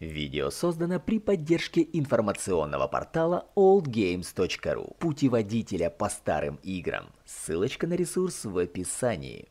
Видео создано при поддержке информационного портала oldgames.ru, путеводителя по старым играм. Ссылочка на ресурс в описании.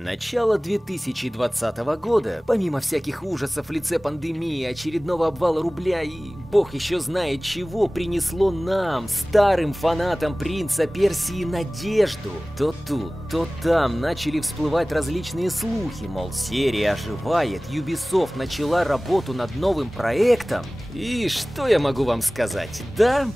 Начало 2020 года, помимо всяких ужасов в лице пандемии, очередного обвала рубля и бог еще знает чего, принесло нам, старым фанатам Принца Персии, надежду. То тут, то там начали всплывать различные слухи, мол, серия оживает, Ubisoft начала работу над новым проектом. И что я могу вам сказать? Да,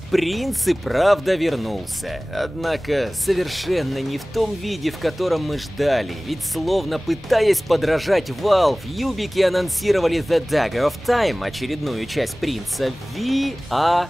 Принц и правда вернулся. Однако, совершенно не в том виде, в котором мы ждали, ведь словно пытаясь подражать Valve, юбики анонсировали The Dagger of Time, очередную часть принца, в VR.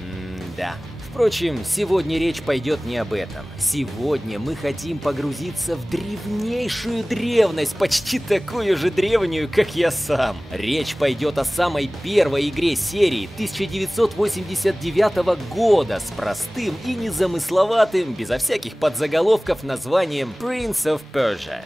М-да. Впрочем, сегодня речь пойдет не об этом. Сегодня мы хотим погрузиться в древнейшую древность, почти такую же древнюю, как я сам. Речь пойдет о самой первой игре серии 1989 года с простым и незамысловатым, безо всяких подзаголовков названием Prince of Persia.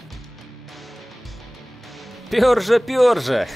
Пержа, пержа!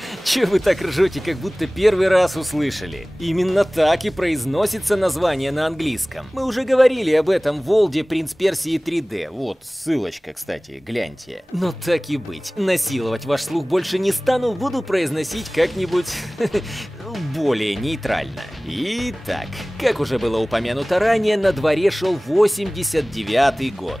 Че вы так ржете, как будто первый раз услышали? Именно так и произносится название на английском. Мы уже говорили об этом в Волде Принц Персии 3D. Вот, ссылочка, кстати, гляньте. Но так и быть, насиловать ваш слух больше не стану, буду произносить как-нибудь более нейтрально. Итак, как уже было упомянуто ранее, на дворе шел 89 год.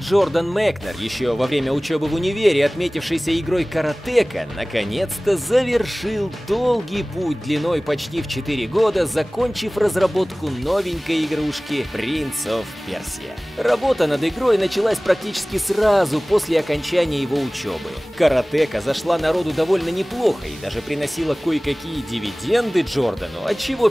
Джордан Мэкнер, еще во время учебы в универе, отметившийся игрой Каратека, наконец-то завершил долгий путь длиной почти в 4 года, закончив разработку новенькой игрушки Prince of Persia. Работа над игрой началась практически сразу после окончания его учебы. Каратека зашла народу довольно неплохо и даже приносила кое-какие дивиденды Джордану, отчего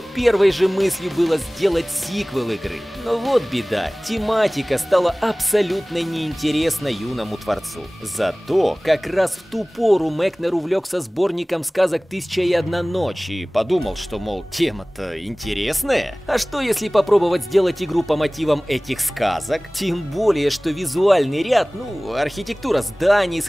первой же мыслью было сделать сиквел игры. Но вот беда, тематика стала абсолютно неинтересна юному творцу. Зато как раз в ту пору Мэкнер увлекся сборником сказок «Тысяча и одна ночь» и подумал, что, мол, тема-то интересная. А что если попробовать сделать игру по мотивам этих сказок? Тем более, что визуальный ряд, ну, архитектура зданий с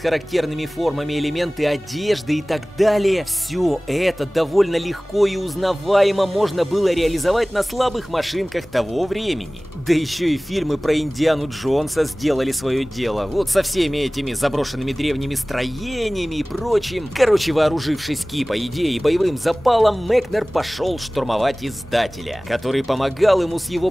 характерными формами, элементы одежды и так далее, все это довольно легко и узнаваемо можно было реализовать на слабых машинках того времени. Да еще и фильмы про Индиану Джонса сделали свое дело, вот со всеми этими заброшенными древними строениями и прочим. Короче, вооружившись кипа идей и боевым запалом, Мэкнер пошел штурмовать издателя, который помогал ему с его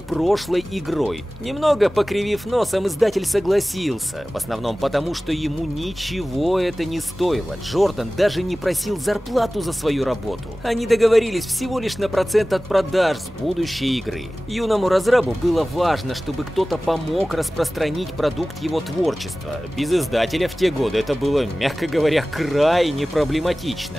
прошлой игрой. Немного покривив носом, издатель согласился, в основном потому, что ему ничего это не стоило. Джордан даже не просил зарплату за свою работу. Они договорились всего лишь на процент от продаж с будущей игры. Юному разрабу было важно, чтобы кто-то помог распространить продукт его творчества. Без издателя в те годы это было, мягко говоря, крайне проблематично.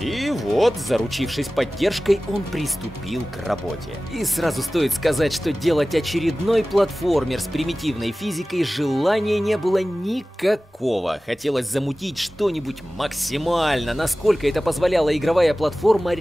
И вот, заручившись поддержкой, он приступил к работе. И сразу стоит сказать, что делать очередной платформер с примитивной физикой желания не было никакого. Хотелось замутить что-нибудь максимально, насколько это позволяла игровая платформа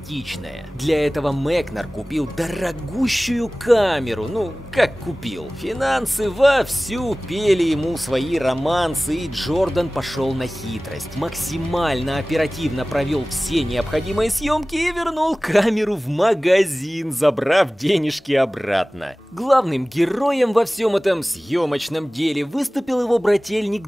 реалистичная. Для этого Мэкнер купил дорогущую камеру, ну, как купил. Финансы вовсю пели ему свои романсы, и Джордан пошел на хитрость. Максимально оперативно провел все необходимые съемки и вернул камеру в магазин, забрав денежки обратно. Главным героем во всем этом съемочном деле выступил его брательник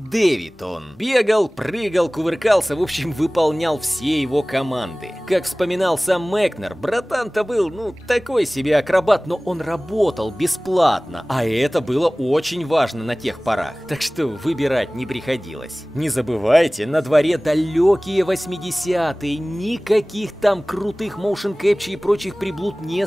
Дэвид. Он бегал, прыгал, кувыркался, в общем, выполнял все его команды. Как вспоминал сам Мэкнер, братан-то был, ну, такой себе акробат, но он работал бесплатно, а это было очень важно на тех порах, так что выбирать не приходилось. Не забывайте, на дворе далекие 80-е, никаких там крутых motion capture и прочих приблуд не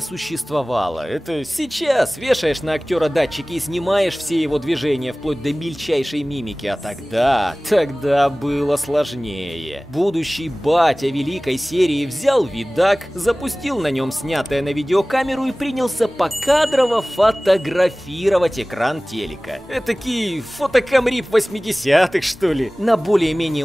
существовало. Это сейчас вешаешь на актера датчики и снимаешь все его движения вплоть до мельчайшей мимики, а тогда, тогда было сложнее. Будущий батя великой серии взял видак, запустил на нем снятое на видеокамеру и принялся покадрово фотографировать экран телека. Это Эдакий фотокамрип 80-х, что ли. На более-менее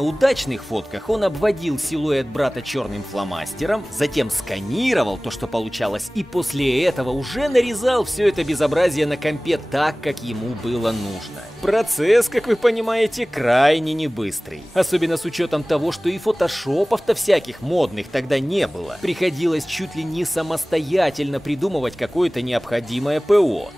удачных фотках он обводил силуэт брата черным фломастером, затем сканировал то, что получалось, и после этого уже нарезал все это безобразие на компе так, как ему было нужно. Процесс, как вы понимаете, крайне не быстрый. Особенно с учетом того, что и фотошопов-то всяких модных тогда не было. Приходилось чуть ли не самостоятельно придумывать какое-то необходимое ПО.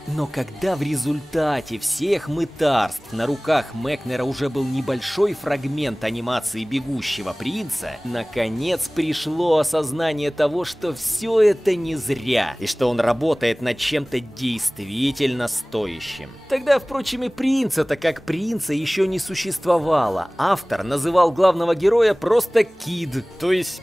Но когда в результате всех мытарств на руках Мекнера уже был небольшой фрагмент анимации бегущего принца, наконец пришло осознание того, что все это не зря, и что он работает над чем-то действительно стоящим. Тогда, впрочем, и принца-то как принца еще не существовало. Автор называл главного героя просто Кид, то есть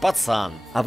пацан. А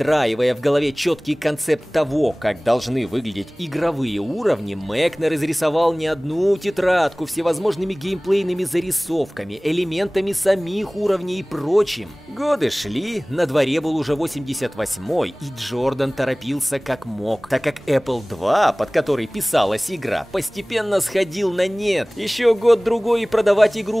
выстраивая в голове четкий концепт того, как должны выглядеть игровые уровни, Мекнер изрисовал не одну тетрадку всевозможными геймплейными зарисовками, элементами самих уровней и прочим. Годы шли, на дворе был уже 88-й, и Джордан торопился как мог, так как Apple 2, под которой писалась игра, постепенно сходил на нет. Еще год-другой и продавать игру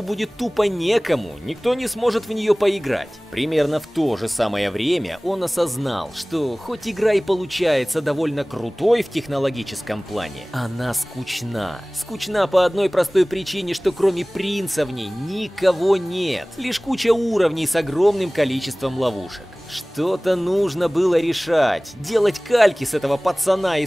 будет тупо некому, никто не сможет в нее поиграть. Примерно в то же самое время он осознал, что хоть игра и получается довольно крутой в технологическом плане, она скучна. Скучна по одной простой причине, что кроме принца в ней никого нет. Лишь куча уровней с огромным количеством ловушек. Что-то нужно было решать. Делать кальки с этого пацана и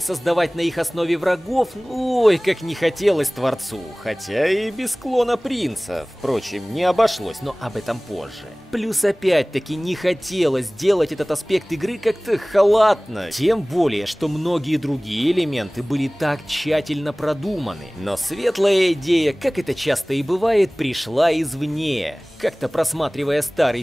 создавать на их основе врагов, ну, ой, как не хотелось творцу. Хотя и без клона принца, впрочем, не обошлось, но об этом позже. Плюс опять-таки не хотелось делать этот аспект игры как-то халатно. Тем более, что многие другие элементы были так тщательно продуманы. Но светлая идея, как это часто и бывает, пришла извне. Как-то просматривая старый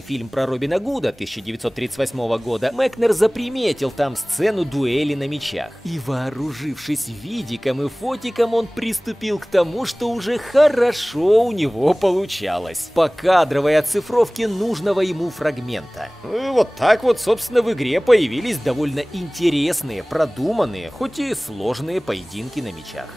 фильм про Робина Гуда 1938 года, Мэкнер заприметил там сцену дуэли на мечах. И вооружившись видиком и фотиком, он приступил к тому, что уже хорошо у него получалось. По кадровой оцифровке нужного ему фрагмента. И вот так вот, собственно, в игре появились довольно интересные, продуманные, хоть и сложные поединки на мечах.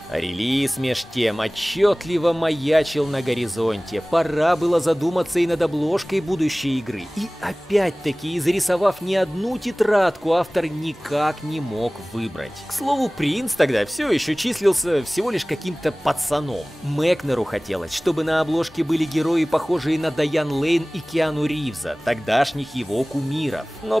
Релиз меж тем отчетливо маячил на горизонте. Пора было задуматься и над обложкой будущей игры. И опять-таки, изрисовав не одну тетрадку, автор никак не мог выбрать. К слову, принц тогда все еще числился всего лишь каким-то пацаном. Мэкнеру хотелось, чтобы на обложке были герои, похожие на Дайан Лейн и Киану Ривза, тогдашних его кумиров. Но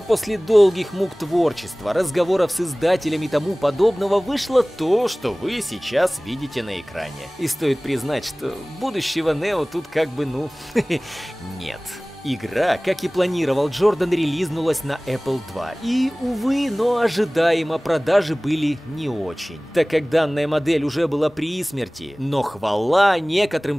после долгих мук творчества, разговоров с издателями и тому подобного, вышло то, что вы сейчас сейчас видите на экране. И стоит признать, что будущего Нео тут как бы, ну, нет. Игра, как и планировал Джордан, релизнулась на Apple 2. И, увы, но ожидаемо продажи были не очень, так как данная модель уже была при смерти. Но хвала некоторым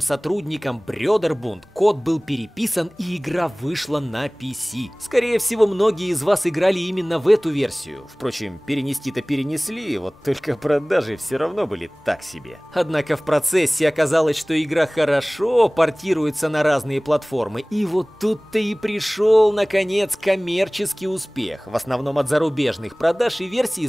сотрудникам Брёдербунд, код был переписан и игра вышла на PC. Скорее всего, многие из вас играли именно в эту версию. Впрочем, перенести-то перенесли, вот только продажи все равно были так себе. Однако в процессе оказалось, что игра хорошо портируется на разные платформы, и вот тут Тут-то и пришел, наконец, коммерческий успех, в основном от зарубежных продаж и версий,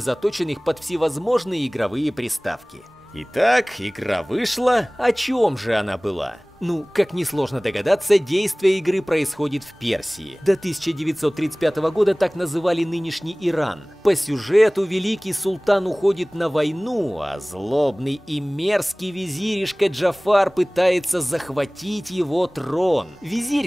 заточенных под всевозможные игровые приставки. Итак, игра вышла, о чем же она была? Ну, как несложно догадаться, действие игры происходит в Персии. До 1935 года так называли нынешний Иран. По сюжету великий султан уходит на войну, а злобный и мерзкий визиришка Джафар пытается захватить его трон. Визирь,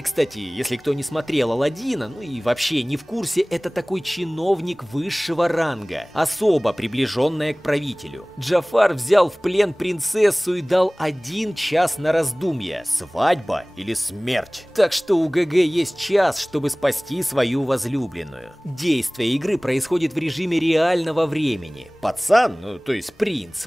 кстати, если кто не смотрел Аладдина, ну и вообще не в курсе, это такой чиновник высшего ранга, особо приближенная к правителю. Джафар взял в плен принцессу и дал один час на раздумье свадьба или смерть. Так что у ГГ есть час, чтобы спасти свою возлюбленную. Действие игры происходит в режиме реального времени. Пацан, ну то есть принц,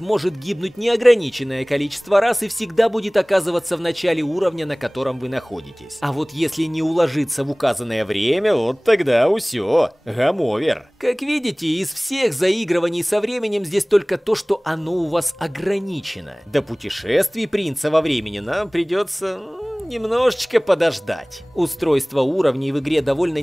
может гибнуть неограниченное количество раз и всегда будет оказываться в начале уровня, на котором вы находитесь. А вот если не уложиться в указанное время, вот тогда усё, гамовер. Как видите, из всех заигрываний со временем здесь только то, что оно у вас ограничено. До путешествий принца во времени нам придется придется немножечко подождать. Устройство уровней в игре довольно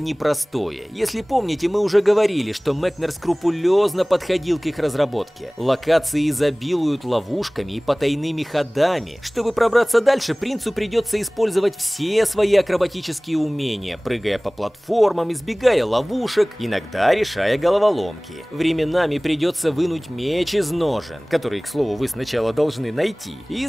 непростое. Если помните, мы уже говорили, что Мэкнер скрупулезно подходил к их разработке. Локации изобилуют ловушками и потайными ходами. Чтобы пробраться дальше, принцу придется использовать все свои акробатические умения, прыгая по платформам, избегая ловушек, иногда решая головоломки. Временами придется вынуть меч из ножен, который, к слову, вы сначала должны найти, и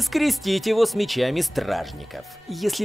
скрестить его с мечами стражников.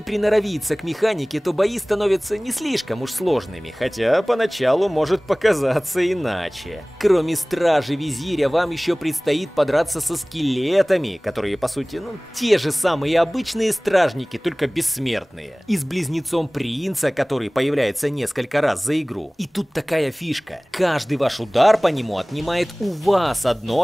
Приноровиться к механике, то бои становятся не слишком уж сложными, хотя поначалу может показаться иначе. Кроме стражи визиря, вам еще предстоит подраться со скелетами, которые, по сути, ну, те же самые обычные стражники, только бессмертные. И с близнецом принца, который появляется несколько раз за игру. И тут такая фишка. Каждый ваш удар по нему отнимает у вас одно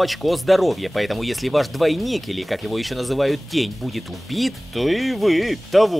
очко здоровья, поэтому если ваш двойник, или как его еще называют тень, будет убит, то и вы того.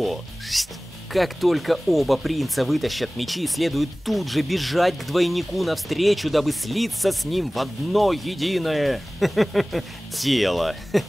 Как только оба принца вытащат мечи, следует тут же бежать к двойнику навстречу, дабы слиться с ним в одно единое тело.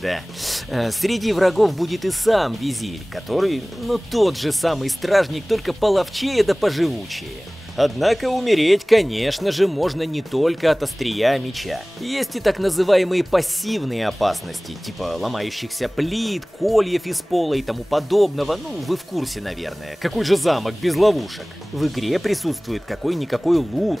Да. Э, среди врагов будет и сам визирь, который, ну тот же самый стражник, только половчее да поживучее. Однако умереть, конечно же, можно не только от острия меча. Есть и так называемые пассивные опасности, типа ломающихся плит, кольев из пола и тому подобного, ну, вы в курсе, наверное. Какой же замок без ловушек? В игре присутствует какой-никакой лут,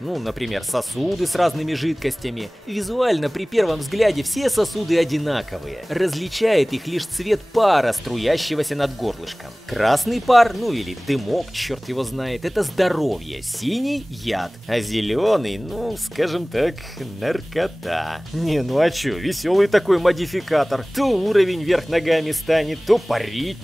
ну, например, сосуды с разными жидкостями. Визуально при первом взгляде все сосуды одинаковые. Различает их лишь цвет пара, струящегося над горлышком. Красный пар, ну или дымок, черт его знает, это здоровье, Синий – яд, а зеленый, ну, скажем так, наркота. Не, ну а чё, веселый такой модификатор. То уровень вверх ногами станет, то парить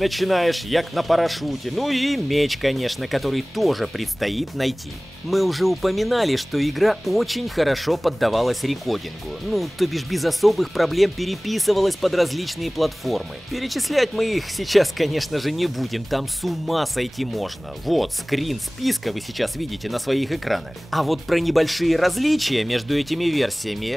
начинаешь, як на парашюте. Ну и меч, конечно, который тоже предстоит найти. Мы уже упоминали, что игра очень хорошо поддавалась рекодингу. Ну, то бишь без особых проблем переписывалась под различные платформы. Перечислять мы их сейчас, конечно же, не будем, там с ума сойти можно. Вот, скрин списка вы сейчас видите на своих экранах. А вот про небольшие различия между этими версиями,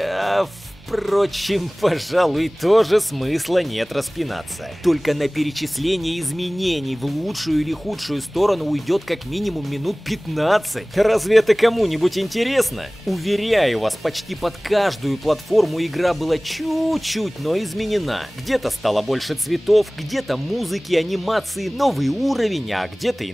а, Впрочем, пожалуй, тоже смысла нет распинаться. Только на перечисление изменений в лучшую или худшую сторону уйдет как минимум минут 15. Разве это кому-нибудь интересно? Уверяю вас, почти под каждую платформу игра была чуть-чуть, но изменена. Где-то стало больше цветов, где-то музыки, анимации, новый уровень, а где-то и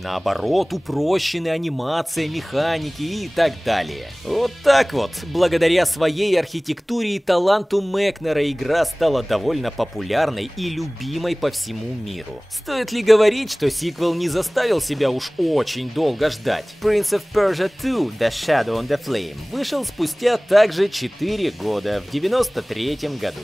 наоборот, упрощенная анимация, механики и так далее. Вот так вот, благодаря своей архитектуре и таланту таланту Мэкнера игра стала довольно популярной и любимой по всему миру. Стоит ли говорить, что сиквел не заставил себя уж очень долго ждать? Prince of Persia 2 The Shadow on the Flame вышел спустя также 4 года, в 93 году.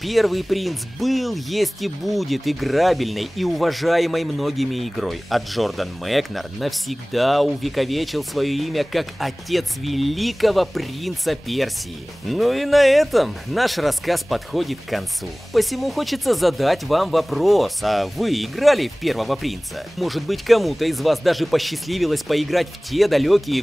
Первый принц был, есть и будет играбельной и уважаемой многими игрой, а Джордан Мэкнер навсегда увековечил свое имя как отец великого принца Персии. Ну и на этом наш рассказ подходит к концу. Посему хочется задать вам вопрос, а вы играли в Первого Принца? Может быть кому-то из вас даже посчастливилось поиграть в те далекие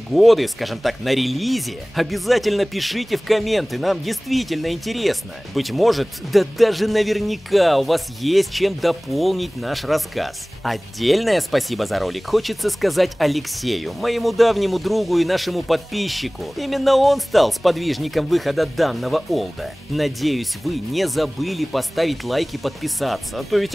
годы, скажем так, на релизе? Обязательно пишите в комменты, нам действительно интересно. Быть может, да даже наверняка у вас есть чем дополнить наш рассказ. Отдельное спасибо за ролик хочется сказать Алексею, моему давнему другу и нашему подписчику. Именно он стал сподвижником выхода данного олда. Надеюсь, вы не забыли поставить лайк и подписаться, а то ведь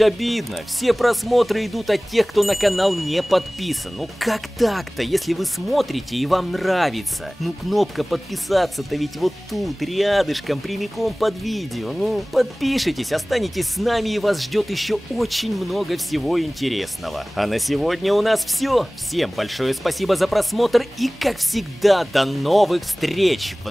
обидно. Все просмотры идут от тех, кто на канал не подписан. Ну как так-то, если вы смотрите и вам нравится? Ну кнопка подписаться-то ведь вот тут, рядышком, прямиком под видео. Ну подпишитесь, останетесь с нами и вас ждет еще очень много всего интересного. А на сегодня у нас все. Всем большое спасибо за просмотр и как всегда до новых встреч в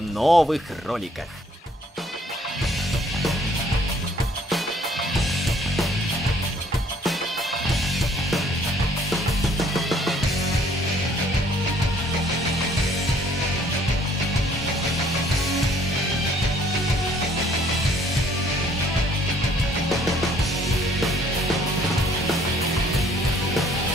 новых роликах.